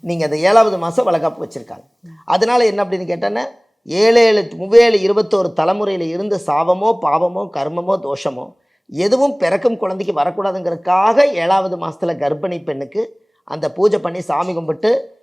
நீங்கள் அந்த ஏழாவது மாதம் வளகாப்பு வச்சுருக்காங்க. அதனால என்ன அப்படின்னு கேட்டேன்னா ஏழு ஏழு முவேழு இருபத்தோரு தலைமுறையில் இருந்து சாபமோ பாவமோ கர்மமோ தோஷமோ எதுவும் பிறக்கும் குழந்தைக்கு வரக்கூடாதுங்கிறதுக்காக ஏழாவது மாதத்துல கர்ப்பிணி பெண்ணுக்கு அந்த பூஜை பண்ணி சாமி கும்பிட்டு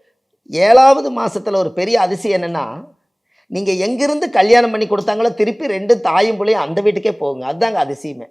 ஏழாவது மாசத்துல ஒரு பெரிய அதிசயம் என்னன்னா நீங்கள் எங்கிருந்து கல்யாணம் பண்ணி கொடுத்தாங்களோ திருப்பி ரெண்டு தாயும் பிள்ளையும் அந்த வீட்டுக்கே போகுங்க. அதுதாங்க அதிசயமே.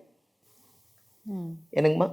ம். என்னங்கம்மா?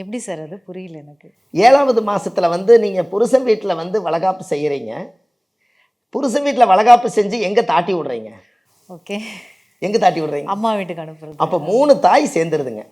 எப்படி சார் அது? புரியல எனக்கு. ஏழாவது மாசத்துல வந்து நீங்கள் புருஷன் வீட்டில் வந்து வளகாப்பு செய்கிறீங்க புருஷன் வீட்டில் வளகாப்பு செஞ்சு எங்கே தாட்டி விடுறீங்க? ஓகே. எங்கே தாட்டி விடுறீங்க? அம்மா வீட்டுக்கு அனுப்புறது. அப்போ மூணு தாய் சேர்ந்துருதுங்க.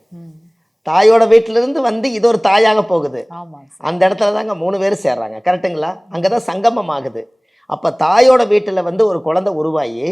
தாயோட வீட்டிலிருந்து வந்து இது ஒரு தாயாக போகுது. சார். அந்த இடத்துல தாங்க மூணு பேர் சேர்றாங்க. கரெக்ட்டுங்களா? அங்கே தான் சங்கமம் ஆகுது. அப்போ தாயோட வீட்டில் வந்து ஒரு குழந்தை உருவாகி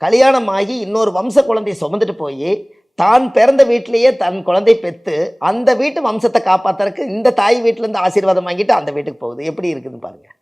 கல்யாணம் ஆகி இன்னொரு வம்ச குழந்தையை சுமந்துட்டு போய் தான் பிறந்த வீட்டிலேயே தன் குழந்தை பெற்று அந்த வீட்டு வம்சத்தை காப்பாற்றுறதுக்கு இந்த தாய் வீட்டிலேருந்து ஆசீர்வாதம் வாங்கிட்டு அந்த வீட்டுக்கு போகுது. எப்படி இருக்குதுன்னு பாருங்கள்